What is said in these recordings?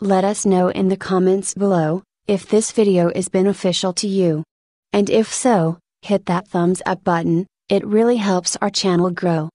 Let us know in the comments below, if this video is beneficial to you. And if so, hit that thumbs up button, it really helps our channel grow.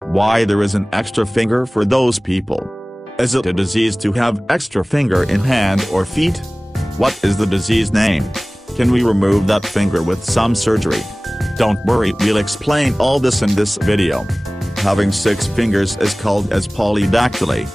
Why there is an extra finger for those people? Is it a disease to have extra finger in hand or feet? What is the disease name? Can we remove that finger with some surgery? Don't worry, we'll explain all this in this video. Having six fingers is called as polydactyly.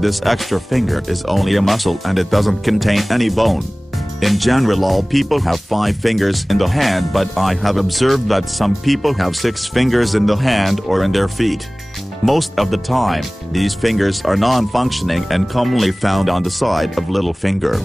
This extra finger is only a muscle and it doesn't contain any bone. In general all people have five fingers in the hand but I have observed that some people have six fingers in the hand or in their feet. Most of the time, these fingers are non-functioning and commonly found on the side of little finger.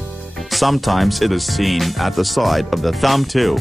Sometimes it is seen at the side of the thumb too.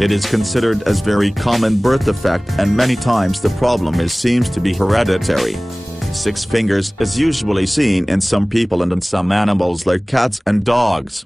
It is considered as very common birth defect and many times the problem is seems to be hereditary. Six fingers is usually seen in some people and in some animals like cats and dogs.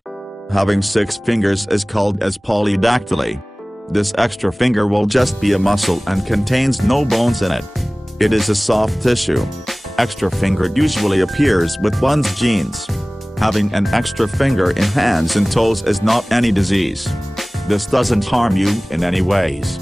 Having six fingers is called as polydactyly. This extra finger will just be a muscle and contains no bones in it. It is a soft tissue. Extra finger usually appears with one's genes. Having an extra finger in hands and toes is not any disease. This doesn't harm you in any ways.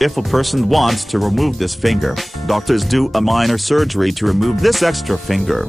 If a person wants to remove this finger, doctors do a minor surgery to remove this extra finger.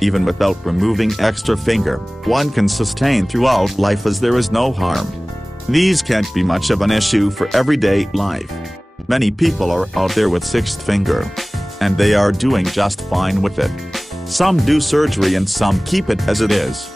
Even without removing extra finger, one can sustain throughout life as there is no harm. These can't be much of an issue for everyday life. Many people are out there with sixth finger and they are doing just fine with it. Some do surgery and some keep it as it is.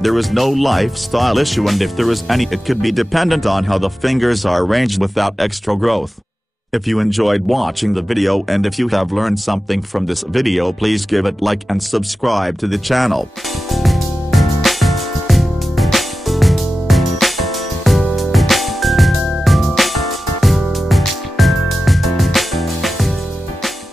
There is no lifestyle issue and if there is any it could be dependent on how the fingers are arranged without extra growth. If you enjoyed watching the video and if you have learned something from this video please give it like and subscribe to the channel.